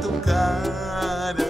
tu cara,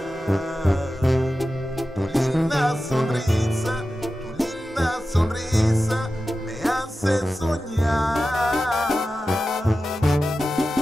tu linda sonrisa, tu linda sonrisa me hace soñar.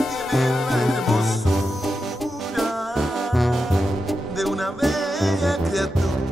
Tiene la hermosura de una bella criatura.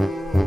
Thank you.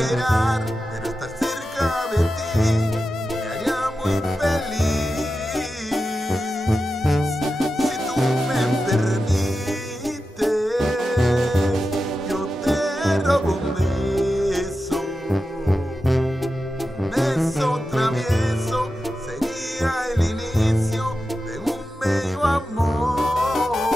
esperar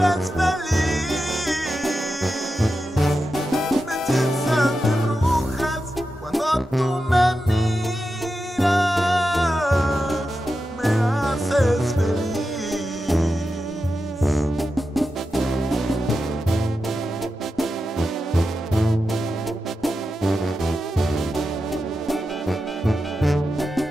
that's the